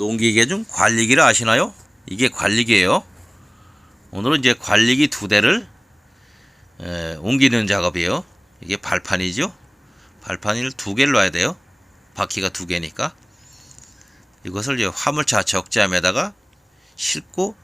농기계 중 관리기를 아시나요? 이게 관리기예요. 오늘은 이제 관리기 두 대를 에, 옮기는 작업이에요. 이게 발판이죠. 발판을 두 개를 놔야 돼요. 바퀴가 두 개니까. 이것을 이제 화물차 적재함에다가 싣고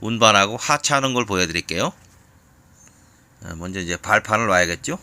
운반하고 하차하는 걸 보여드릴게요. 아, 먼저 이제 발판을 놔야겠죠.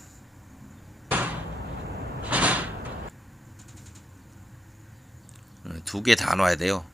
두 개 다 놔야 돼요.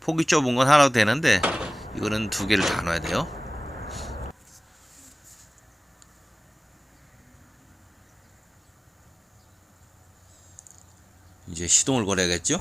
폭이 좁은 건 하나도 되는데 이거는 두 개를 다 놔야 돼요. 이제 시동을 걸어야겠죠?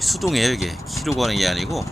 수동이에요 이게 키로 거는 게 아니고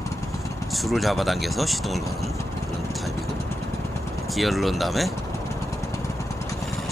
줄을 잡아당겨서 시동을 거는 그런 타입이고 기어를 넣은 다음에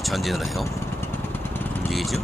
전진을 해요 움직이죠.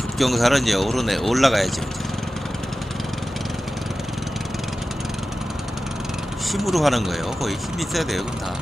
급경사는 이제 오르네 올라가야죠. 힘으로 하는 거예요. 거의 힘이 있어야 돼요 그건 다.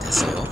됐어요.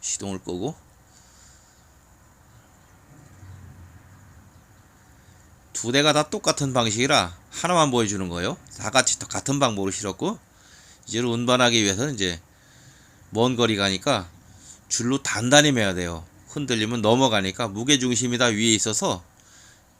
시동을 끄고 두 대가 다 똑같은 방식이라 하나만 보여주는 거예요. 다 같이 다 같은 방법으로 실었고 이제를 운반하기 위해서는 이제 먼 거리 가니까 줄로 단단히 매야 돼요. 흔들리면 넘어가니까 무게 중심이 다 위에 있어서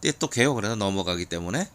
떼똑해요. 그래서 넘어가기 때문에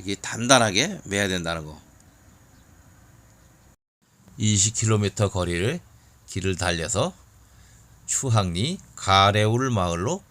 이게 단단하게 매야 된다는 거. 20km 거리를 길을 달려서 추항리 가래울 마을로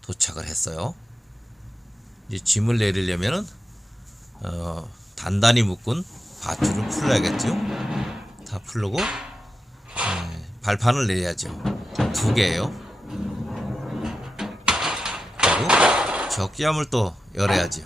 도착을 했어요. 이제 짐을 내리려면은 어, 단단히 묶은 밧줄을 풀어야겠죠. 다 풀고 예, 발판을 내야죠. 두 개예요. 그리고 적지함을 또 열어야죠.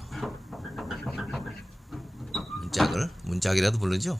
문짝을 문짝이라도 부르죠.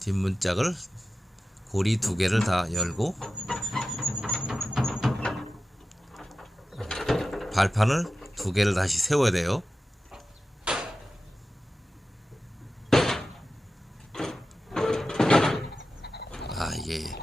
뒷문짝을 고리 두 개를 다 열고 발판을 두 개를 다시 세워야 돼요. 아 이게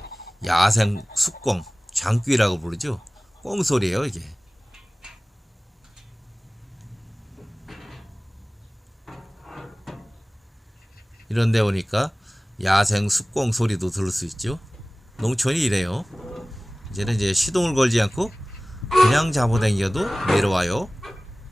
야생 숙공 장귀라고 부르죠. 꽁 소리예요 이게. 이런 데 오니까 야생 숲공 소리도 들을 수 있죠. 농촌이 이래요. 이제는 이제 시동을 걸지 않고 그냥 잡아당겨도 내려와요.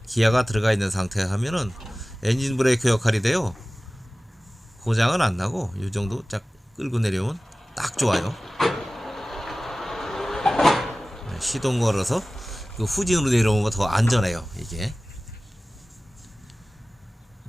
기아가 들어가 있는 상태 하면은 엔진 브레이크 역할이 돼요. 고장은 안 나고 이 정도 딱 끌고 내려오면 딱 좋아요. 네, 시동 걸어서 그 후진으로 내려오는 거 더 안전해요. 이게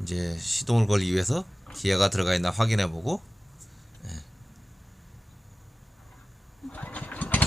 이제 시동을 걸기 위해서 기아가 들어가 있나 확인해 보고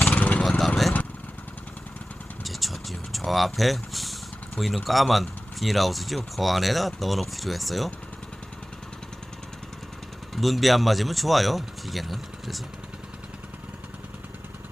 시동을 건 다음에 이제 저, 뒤- 저 앞에 보이는 까만 비닐하우스죠? 그 안에다 넣어놓기로 했어요. 눈비 안 맞으면 좋아요 기계는. 그래서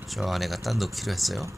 저 안에 갖다 넣기로 했어요.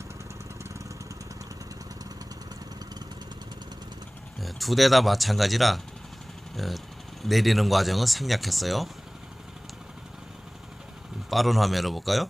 네, 두대 다 마찬가지라 어, 내리는 과정은 생략했어요. 빠른 화면을 볼까요?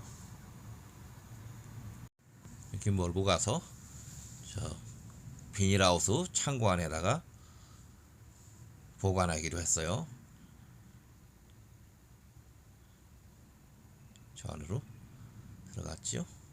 이렇게 몰고 가서 저 비닐하우스 창고 안에다가 보관하기로 했어요. 저 안으로.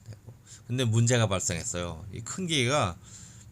됐고. 근데 문제가 발생했어요. 이 큰 기계가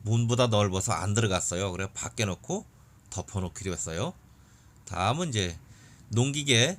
문보다 넓어서 안 들어갔어요. 그래 밖에 놓고 덮어놓기로 했어요. 다음은 이제 농기계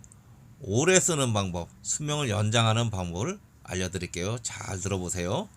오래 쓰는 방법, 수명을 연장하는 방법을 알려드릴게요. 잘 들어보세요.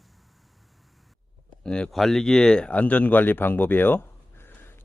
네, 관리기의 안전관리 방법이에요.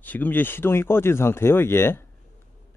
지금 이제 시동이 꺼진 상태예요, 이게.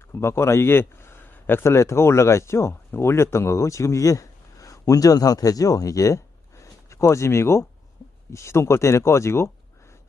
금방 꺼나, 이게 엑셀레이터가 올라가 있죠? 올렸던 거고, 지금 이게 운전 상태죠, 이게. 꺼짐이고, 시동 걸 때는 꺼지고,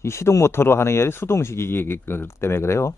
이 시동 모터로 하는 게 아니라 수동식이기 때문에 그래요.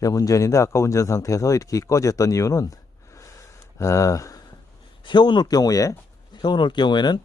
이런 운전인데, 아까 운전 상태에서 이렇게 꺼졌던 이유는, 어, 세워놓을 경우에, 세워놓을 경우에는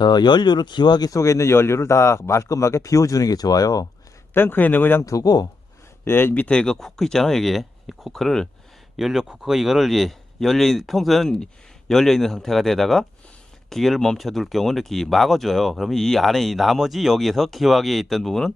어, 연료를 기화기 속에 있는 연료를 다 말끔하게 비워주는 게 좋아요. 탱크에 있는 거 그냥 두고 예, 밑에 그 코크 있잖아요 여기 이 코크를 연료 코크가 이거를 이 열려 평소에는 열려 있는 상태가 되다가 기계를 멈춰 둘 경우는 이렇게 막아줘요. 그러면 이 안에 이 나머지 여기에서 기화기에 있던 부분은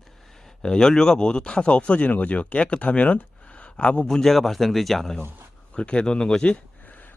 에, 연료가 모두 타서 없어지는 거죠. 깨끗하면은 아무 문제가 발생되지 않아요. 그렇게 해 놓는 것이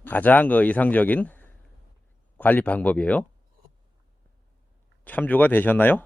가장 그 이상적인 관리 방법이에요. 참조가 되셨나요?